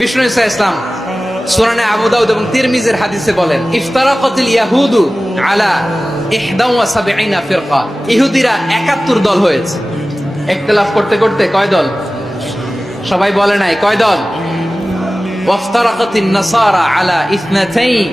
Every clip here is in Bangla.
বিষ্ণু ইসা ইসলাম সুরানে আবু দাউদ এবং তিরমিজের হাদিসে বলেন, ইফতারাকাতিল ইয়াহুদু আলা ইহদা ওয়া সাবঈনা ফিরকা। ইহুদিরা 71 দল হয়েছে। ইখতিলাফ করতে করতে কয় দল? সবাই বলে নাই, কয় দল? ওয়াফতারাকাতিন নাসারা আলা ইথনাতাইন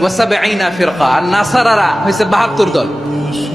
ওয়া সাবঈনা ফিরকা। আর নাসারারা হইছে 72 দল।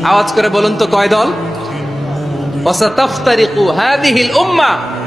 আওয়াজ করে বলুন তো কয় দল? ওয়াসাতাফতারিকু হাদিহিল উম্মাহ